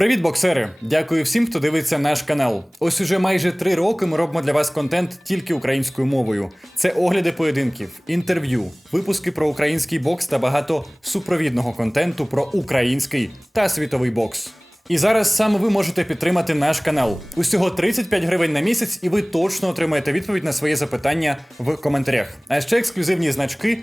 Привіт, боксери! Дякую всім, хто дивиться наш канал. Ось уже майже три роки ми робимо для вас контент тільки українською мовою. Це огляди поєдинків, інтерв'ю, випуски про український бокс та багато супровідного контенту про український та світовий бокс. І зараз саме ви можете підтримати наш канал. Усього 35 гривень на місяць, і ви точно отримаєте відповідь на своє запитання в коментарях. А ще ексклюзивні значки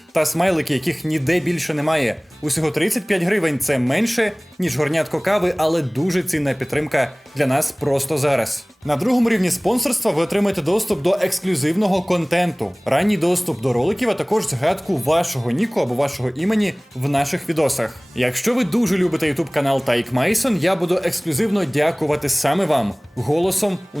та смайлики, яких ніде більше немає. Усього 35 гривень це менше, ніж горнятко кави, але дуже цінна підтримка для нас просто зараз. На другому рівні спонсорства ви отримаєте доступ до ексклюзивного контенту, ранній доступ до роликів, а також згадку вашого ніку або вашого імені в наших відосах. Якщо ви дуже любите YouTube канал Тайк Майсон, я буду ексклюзивно дякувати саме вам голосом у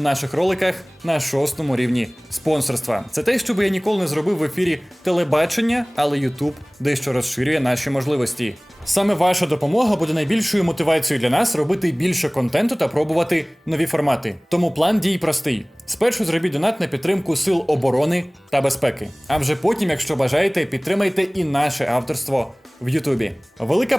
наших роликах на шостому рівні спонсорства. Це те, що би я ніколи не зробив в ефірі телебачення, але YouTube дещо розширює наші можливості. Саме ваша допомога буде найбільшою мотивацією для нас робити більше контенту та пробувати нові формати. Тому план дій простий: спершу зробіть донат на підтримку сил оборони та безпеки. А вже потім, якщо бажаєте, підтримайте і наше авторство в Ютубі. Велика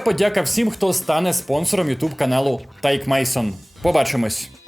подяка всім, хто стане спонсором Ютуб каналу Тайк Майсон. Побачимось!